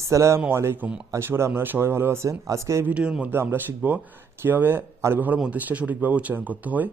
আসসালামু আলাইকুম। আশা করি আপনারা সবাই ভালো আছেন। আজকে এই ভিডিওর মধ্যে আমরা শিখব কীভাবে আরবি হরফ উনত্রিশটা সঠিকভাবে উচ্চারণ করতে হয়।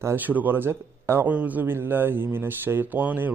তাহলে শুরু করা যাক।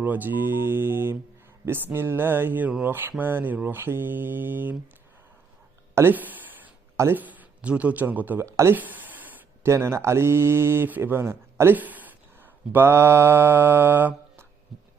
রাজিম। বিসমিল্লাহির রহমানির রহিম। আলিফ আলিফ দ্রুত উচ্চারণ করতে হবে। আলিফ, টেনে না, আলিফ, এভাবে না। আলিফ, বা,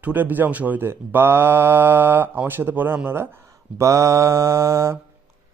ঠুটের বিজা অংশ হইতে। বা, আমার সাথে পড়েন আপনারা। বা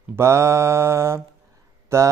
বা, তা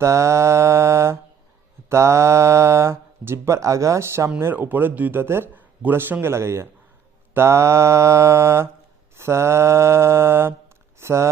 তা তা, জিব্বার আগা সামনের উপরে দুই দাঁতের গোড়ার সঙ্গে লাগাইয়া, তা, সা সা,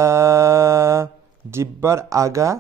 জিব্বার আগা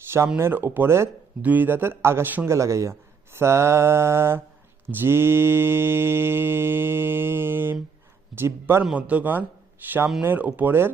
সামনের উপরের দুই দাঁতের আগার সঙ্গে লাগাইয়া, সা, জিম, জিব্বার মধ্যকান সামনের উপরের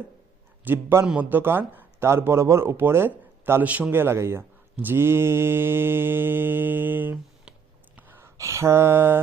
জিব্বার মধ্যকান, তার বরাবর উপরের তালের সঙ্গে লাগাইয়া। জি হ্যাঁ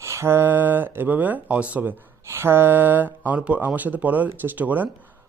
হ্যাঁ এভাবে আওয়াজ হবে। হ্যাঁ আমার আমার সাথে পড়ার চেষ্টা করেন।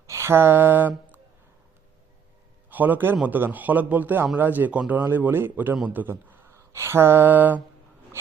হ্যাঁ হলকের মধ্যখান হলক বলতে আমরা যে কন্ট্রোনালি বলি, ওইটার মধ্যখান হ্যাঁ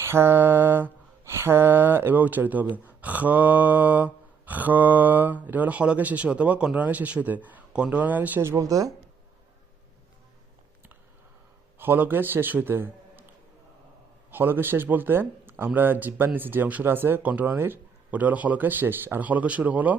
হ্যাঁ হ্যাঁ এবার উচ্চারিত হবে। খ খ, এটা হলো হলকের শেষ হতে বা কন্ট্রোনালি শেষ হইতে। কন্ট্রোনালি শেষ বলতে? হলকের শেষ হইতে। হলকের শেষ বলতে, আমরা জিব্বার নিচে যে অংশটা আছে কন্ট্রোনালির ওটা হলো হলকের শেষ। আর হলকের শুরু হলো,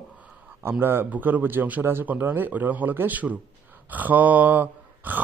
আমরা বুকের উপর যে অংশটা আছে কন্ট্রোনালি ওটা হলো হলকের শুরু। খ খ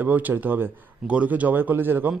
এবার উচ্চারিত হবে। গরুকে জবাই করলে যেরকম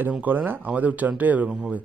এরকম করে না, আমাদের উচ্চারণটা এরকম হবে।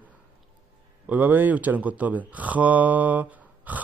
ওইভাবেই উচ্চারণ করতে হবে। খ খ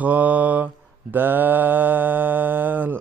দাল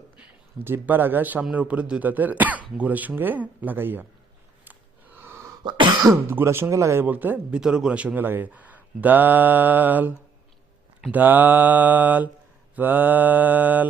জিব্বার আগার সামনের উপরে দুই দাঁতের গোড়ার সঙ্গে লাগাইয়া। গোড়ার সঙ্গে লাগাই বলতে ভিতরে গোড়ার সঙ্গে লাগাই দাল দাল জাল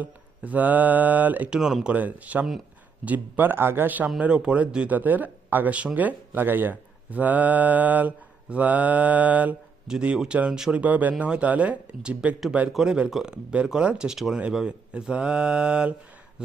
জাল একটু নরম করে। সাম, জিব্বার আগা সামনের ওপরে দুই দাঁতের আগার সঙ্গে লাগাইয়া। জাল জাল যদি উচ্চারণ সঠিকভাবে বের না হয়, তাহলে জিব্বা একটু বের করে, বের বের করার চেষ্টা করেন এভাবে। জাল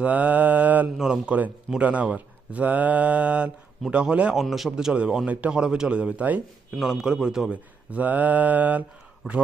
জাল, নরম করে, মোটা না আবার জাল, মোটা হলে অন্য শব্দে চলে যাবে, অন্য একটা হরফে চলে যাবে, তাই নরম করে পড়তে হবে। জাল, র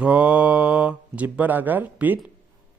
র, জিব্বার আগার পিঠ,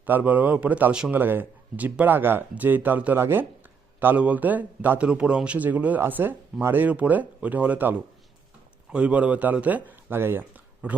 তার বরাবর উপরে তালের সঙ্গে লাগায়। জিব্বার আগা যে তালুতে লাগে তালু বলতে দাঁতের উপর অংশ যেগুলো আছে, মাড়ির উপরে, ওইটা হলে তালু। ওই বরাবর তালুতে লাগাইয়া। র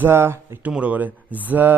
জা, একটু মোড়ো করে। জা,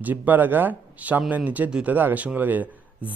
জিব্বার আগা সামনের নিচে দুই তাতে আগের সঙ্গে লাগাইয়া।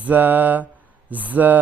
জা জা,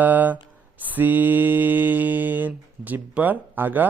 সিন, জিব্বার আগা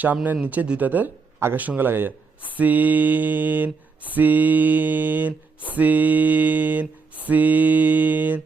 সামনের নিচে দুই তাদের আগের সঙ্গে লাগাইয়া। সিন সিন সিন সিন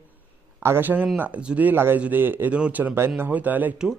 না- যদি লাগাই, যদি এই ধরনের উচ্চারণ বাইর না হয়, তাহলে একটু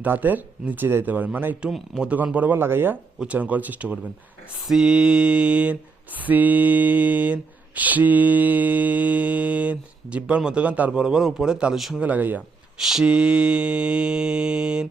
দাঁতের নিচে যাইতে পারেন। মানে একটু মধ্যখান বরাবর লাগাইয়া উচ্চারণ করার চেষ্টা করবেন। সিন সিন, শিন, জিব্বার মধ্যখান, তার বরাবর উপরে তালের সঙ্গে লাগাইয়া। শিন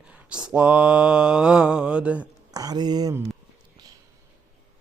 আরে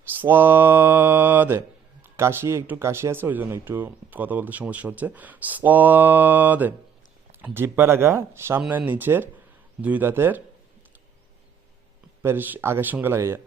সাদ। কাশি, একটু কাশি আছে, ওই জন্য একটু কথা বলতে সমস্যা হচ্ছে। সদে জিব্বার আগা সামনের নিচের দুই দাঁতের প্যারিস আগের সঙ্গে লাগাইয়া।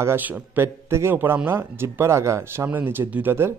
আগা পেট থেকে উপর আমরা জিব্বার আগা সামনের নিচে দুই দাঁতের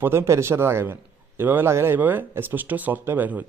প্রথমে প্যারিসটা লাগাবেন। এভাবে লাগাইলে এভাবে স্পষ্ট সদটা বের হয়।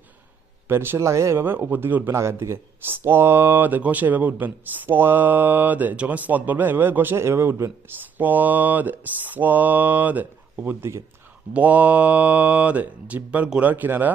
প্যারিসের লাগাইয়া এভাবে উপর দিকে উঠবেন, আগের দিকে। স্পদে ঘষে এভাবে উঠবেন। স্পদে, যখন স্পদ বলবেন এভাবে ঘষে এভাবে উঠবেন। স্পদে স্পদে উপর দিকে। বদে, জিব্বার গোড়ার কিনারা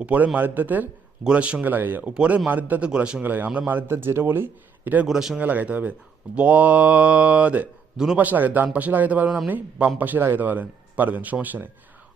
উপরে মারির দাঁতের গোড়ার সঙ্গে লাগাইয়া, উপরে মারির দাঁতের গোড়ার সঙ্গে লাগাই আমরা মারির দাঁত যেটা বলি, এটার গোড়ার সঙ্গে লাগাইতে হবে। বদে, দুনো পাশে লাগাই, ডান পাশে লাগাইতে পারবেন আপনি, বাম পাশে লাগাইতে পারেন, পারবেন, সমস্যা নেই।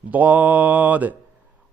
বদে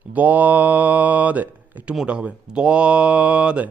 বদে একটু মোটা হবে। বদে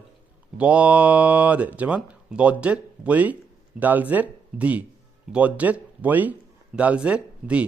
বদে যেমন দজ্জের বই, দালজের দি। বজ্জের বই, দালজের দি।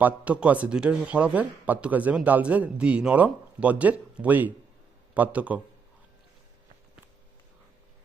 পার্থক্য আছে দুইটার হরফের, পার্থক্য আছে যেমন দালজের দি নরম বজ্জের বই। পার্থক্য।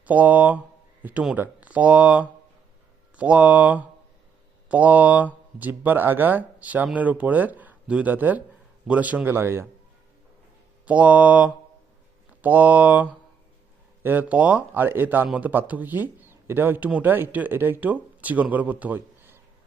প একটু মোটা। প প প জিব্বার আগায় সামনের উপরের দুই দাঁতের গোড়ার সঙ্গে লাগাইয়া। প এ, ত, আর এ তার মধ্যে পার্থক্য কি? এটাও একটু মোটা, একটু, এটা একটু চিকন করে পড়তে হয়।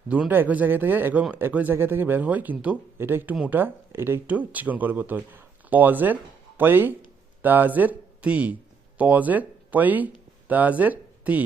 দুটো একই জায়গায় থেকে, একই জায়গা থেকে বের হয়, কিন্তু এটা একটু মোটা, এটা একটু চিকন করে পড়তে হয়। পজের পই তাজের তি পজের পই তাজের তি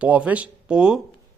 পফেশ পো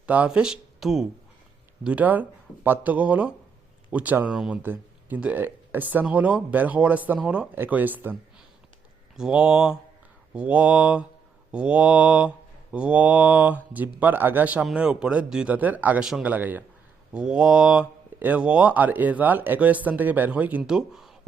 তাফেশ তু দুইটার পার্থক্য হলো উচ্চারণের মধ্যে। কিন্তু স্থান হলো, বের হওয়ার স্থান হলো একই স্থান। ল ল ল ল জিব্বার আগা সামনের উপরে দুই দাঁতের আগার সঙ্গে লাগাইয়া। ল এ ল আর এ রাল একই স্থান থেকে বের হয় কিন্তু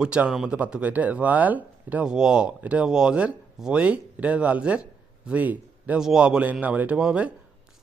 উচ্চারণের মধ্যে পার্থক্য। এটা রাল এটা ল এটা লজের ভই, এটা রালজের জি। এটা ল বলে না, আবার এটা হবে?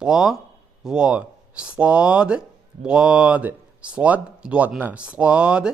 প ল সদ, বদ। সদ দোয়াদ না, সদ,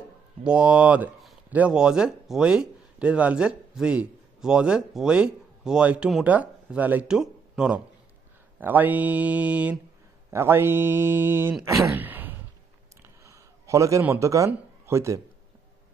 বদ। এটা লজের ভই, এটা রালজের জি। ওয়াজের ওই ওয়া একটু মোটা জাল একটু নরম আইন আইন হলকের মধ্যকান হইতে।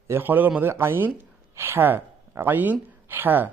এই হলকের মধ্যে আইন হ্যাঁ আইন হ্যাঁ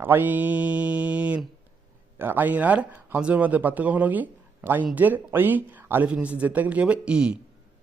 আইন আইন আর হামজের মধ্যে পার্থক্য হলো কি? আইনজের ওই আলিফের নিচে যেতে গেলে কি হবে? ই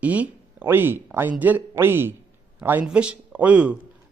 ই ওই আইনজের ওই আইন ফেস ও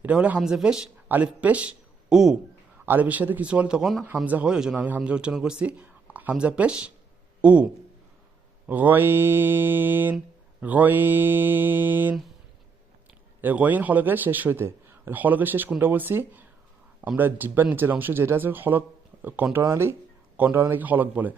এটা হলো হামজে ফেস আলিফ পেশ উ। আলিফের সাথে কিছু হলে তখন হামজা হয় ওই জন্য আমি হামজা উচ্চারণ করছি। হামজা পেশ উ। গইন গইন। এ গইন হলকের শেষ হইতে। হলকের শেষ কোনটা বলছি? আমরা জিব্বার নিচের অংশ যেটা আছে, হলক কন্ট্রোনালি কন্ট্রোনালিকে হলক বলে।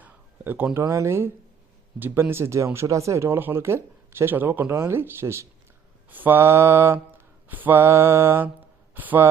কন্ট্রোনালি জিব্বার নিচের যে অংশটা আছে, এটা হলো হলকের শেষ অথবা কন্ট্রোনালি শেষ। ফা ফা ফা,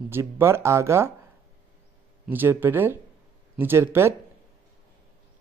জিব্বার আগা নিচের পেটের নিচের পেট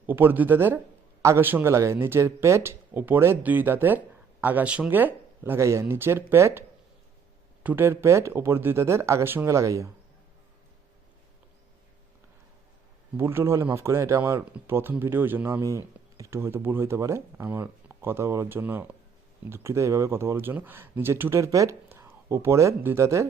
উপর দুই দাঁতের আগার সঙ্গে লাগাই নিচের পেট উপরে দুই দাঁতের আগার সঙ্গে লাগাইয়া। নিচের পেট, ঠুটের পেট উপর দুই দাঁতের আগার সঙ্গে লাগাইয়া। ভুল টুল হলে মাফ করে এটা আমার প্রথম ভিডিও ওই জন্য আমি একটু হয়তো ভুল হইতে পারে। আমার কথা বলার জন্য দুঃখিত এভাবে কথা বলার জন্য। নিচের ঠুটের পেট উপরের দুই দাঁতের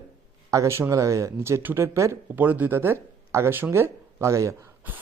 আগের সঙ্গে লাগাইয়া নিচের ঠুটের পেট উপরের দুই দাঁতের আগের সঙ্গে লাগাইয়া।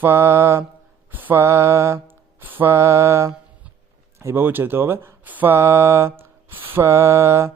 ফা ফা ফা এইভাবে উচ্চারিত হবে। ফা ফা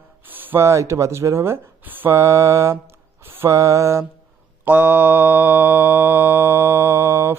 ফা, একটা বাতাস বের হবে। ফা ফা, কফ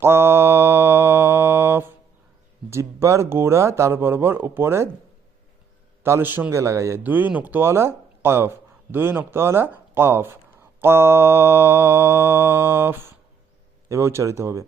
কফ। জিব্বার গোড়া, তার বরাবর উপরে তালুর সঙ্গে লাগাইয়া দুই নুক্তওয়ালা কফ। দুই নুক্তওয়ালা কফ। কফ। এবার উচ্চারিত হবে।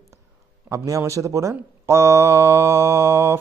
আপনি আমার সাথে পড়েন। কফ।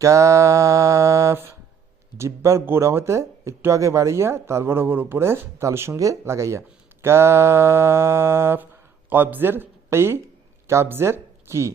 ক্যাফ। জিব্বার গোড়া হতে একটু আগে বাড়িয়া তার বরাবর উপরে তালের সঙ্গে লাগাইয়া। কাফ কবজের কি কাবজের কি?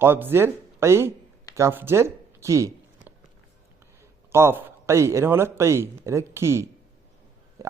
কবজের কি কাফজের কি? কফ, কি, এটা হলো কি, এটা কি?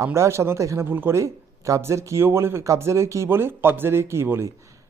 আমরা সাধারণত এখানে ভুল করি, কাবজের কিও বলি, কাবজের কি বলি, কবজের কি বলি।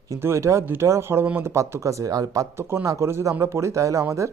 কিন্তু এটা দুইটার হরফের মধ্যে পার্থক্য আছে। আর পার্থক্য না করে যদি আমরা পড়ি, তাহলে আমাদের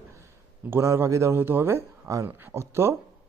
গোনার ভাগিদার হইতে হবে, আর অর্থ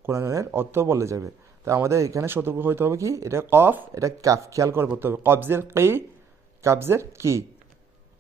কোরআনের অর্থ বলে যাবে। তা আমাদের এখানে সতর্ক হইতে হবে কি, এটা কফ, এটা কাফ, খেয়াল করে পড়তে হবে। কবজের কি, কাবজের কি?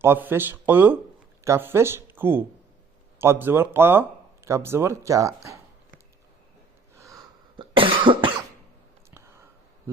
কফেশ কু কাফেশ কু। কবজবর ক কাবজবর ক্যা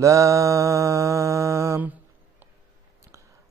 লাম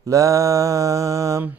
লাম।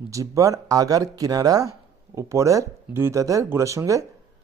জিব্বার আগার কিনারা উপরের দুই দাঁতের গুড়ার সঙ্গে,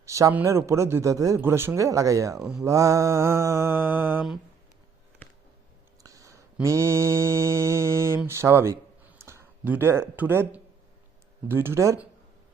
সামনের উপরে দুই দাঁতের গুড়ার সঙ্গে লাগাইয়া, লাম। মিম, স্বাভাবিক। দুইটা ঠুটের, দুই ঠুটের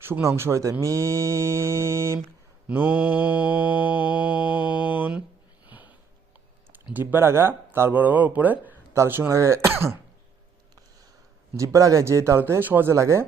শুকনো অংশ হইতে মিম, নুন। জিব্বার আগা তার বরাবর উপরে তার সঙ্গে লাগে জিব্বার আগে যে তালুতে সহজে লাগে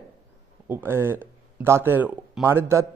দাঁতের মাড়ির দাঁত,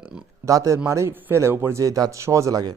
দাঁতের মাড়ি ফেলে উপরে যে দাঁত সহজে লাগে,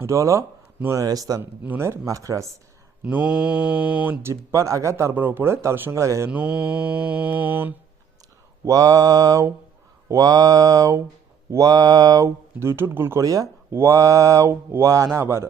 ওটা হলো নুনের স্থান, নুনের মাখরাস নুন, জিব্বার আগা তারপর উপরে তার সঙ্গে লাগাইয়া নুন। ওয়াও ওয়াও ওয়াও, দুই টুট গুল করিয়া, ওয়াও ওয়া না আবার।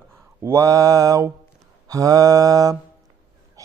ওয়াও হা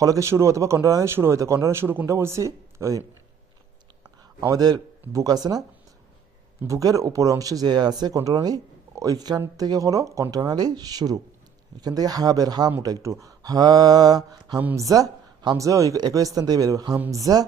হলকে শুরু হতে বা কন্ট্রোলারের শুরু হইতে। কন্ট্রোলারের শুরু কোনটা বলছি? ওই আমাদের বুক আছে না? বুকের উপর অংশে যে আছে কন্ট্রোলারি ওইখান থেকে হলো কন্ট্রোলারি শুরু। এখান থেকে হা বের, হা মোটা একটু। হা, হামজা হামজা ওই একই স্থান থেকে বেরোবে হামজা,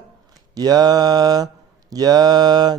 ইয়া ইয়া,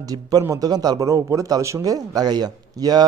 জিব্বার মধ্যখান তারপরে উপরে তার সঙ্গে লাগাইয়া। ইয়া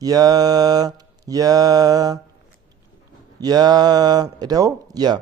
ইয়া ইয়া ইয়া, এটাও ইয়া।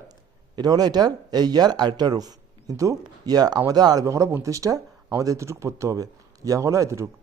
এটা হলো এটার এই ইয়ার আরেকটা রূপ। কিন্তু ইয়া আমাদের আরবি হলো উনত্রিশটা, আমাদের এতটুকু পড়তে হবে। ইয়া হলো এতটুকু।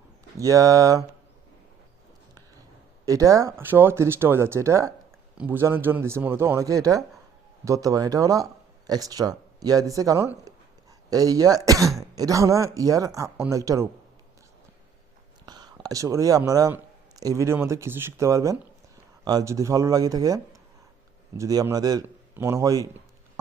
ইয়া, এটা সহ তিরিশটা হয়ে যাচ্ছে। এটা বোঝানোর জন্য দিছে মূলত, অনেকে এটা ধরতে পারেন এটা হলো এক্সট্রা ইয়া দিছে কারণ এই ইয়া, এটা হলো ইয়ার অন্য একটা রূপ। আশা করি আপনারা এই ভিডিওর মধ্যে কিছু শিখতে পারবেন। আর যদি ভালো লাগে থাকে যদি আপনাদের মনে হয়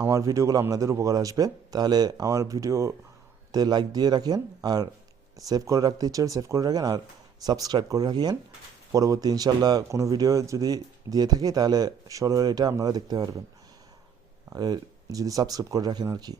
আমার ভিডিওগুলো আপনাদের উপকার আসবে, তাহলে আমার ভিডিওতে লাইক দিয়ে রাখেন, আর সেভ করে রাখতে ইচ্ছে সেভ করে রাখেন, আর সাবস্ক্রাইব করে রাখিয়েন পরবর্তী ইনশাল্লাহ কোনো ভিডিও যদি দিয়ে থাকি, তাহলে সরাসরি এটা আপনারা দেখতে পারবেন। আর যদি সাবস্ক্রাইব করে রাখেন আর কি।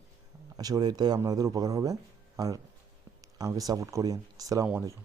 আশা করি এটাই আপনাদের উপকার হবে, আর আমাকে সাপোর্ট করিয়েন। আসসালামু আলাইকুম।